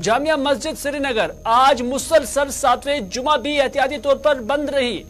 जामिया मस्जिद श्रीनगर आज मुसलसल सातवें जुमा भी एहतियाती तौर पर बंद रही।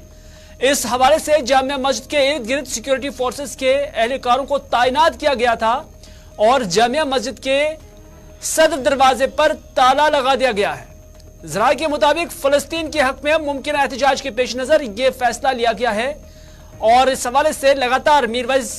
इस हवाले से जामिया मस्जिद के इर्द गिर्द सिक्योरिटी फोर्सेस के एहलकारों को तैनात किया गया था और जामिया मस्जिद के सदर दरवाजे पर ताला लगा दिया गया है। जरा के मुताबिक फलस्तीन के हक में मुमकिन एहतजाज के पेश नज़र यह फैसला लिया गया है और इस हवाले से लगातार मीरवज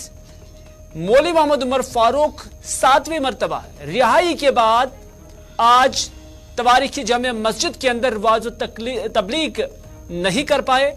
मौली मोहम्मद उमर फारूक सातवीं मरतबा, रिहाई के बाद आज तवारीखी जामिया मस्जिद के अंदर वाज तबलीग नहीं कर पाए।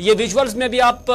ये विजुअल्स में भी आप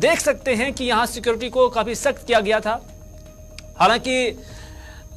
देख सकते हैं कि यहाँ सिक्योरिटी को काफ़ी सख्त किया गया था। हालाँकि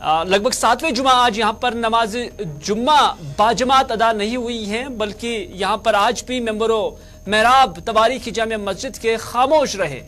लगभग सातवें जुमा आज यहाँ पर नमाज़ जुम्मा बाजमात अदा नहीं हुई है, बल्कि यहाँ पर आज भी मेंबरों, महराब तबारीखी जाम मस्जिद के खामोश रहे।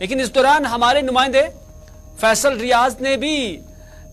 लेकिन इस दौरान हमारे नुमाइंदे फैसल रियाज ने भी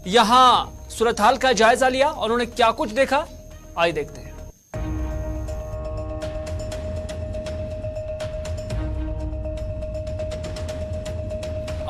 यहाँ सूरत हाल का जायजा लिया और उन्होंने क्या कुछ देखा? आइए देखते हैं।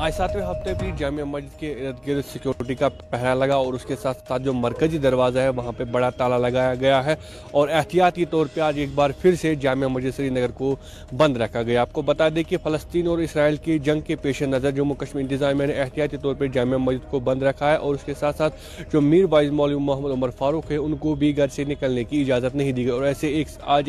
आज सातवें हफ़्ते भी जामिया मस्जिद के इर्द गिर्द सिक्योरिटी का पहरा लगा और उसके साथ साथ जो मरकजी दरवाज़ा है, वहाँ पे बड़ा ताला लगाया गया है और एहतियाती तौर पे आज एक बार फिर से जामिया मस्जिद श्रीनगर को बंद रखा गया। आपको बता दें कि फ़लस्तीन और इसराइल की जंग के पेश नज़र जम्मू कश्मीर इंतजामिया ने एहतियाती तौर पर जामिया मस्जिद को बंद रखा है और उसके साथ साथ जो मीर वाइज मौलवी मोहम्मद उमर फारूक है, उनको भी घर से निकलने की इजाज़त नहीं दी गई। और ऐसे एक, आज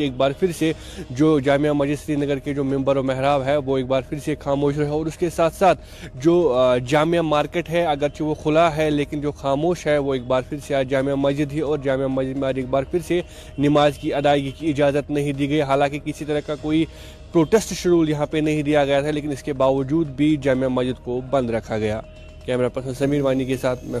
एक बार फिर से जो जामिया मस्जिद श्रीनगर के जो मेंबर और महराब है, वो एक बार फिर से खामोश रहे और उसके साथ साथ जो जामिया मार्केट है, अगरचे वो खुला है, लेकिन जो खामोश है, वो एक बार फिर से आज जामिया मस्जिद ही, और जामिया मस्जिद में आज एक बार फिर से नमाज़ की अदायगी की इजाज़त नहीं दी गई। हालाँकि किसी तरह का कोई प्रोटेस्ट शेड्यूल यहाँ पे नहीं दिया गया था, लेकिन इसके बावजूद भी जामिया मस्जिद को बंद रखा गया। कैमरा पर्सन समीर वानी के साथ मैं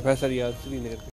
फैसल याद श्रीनगर।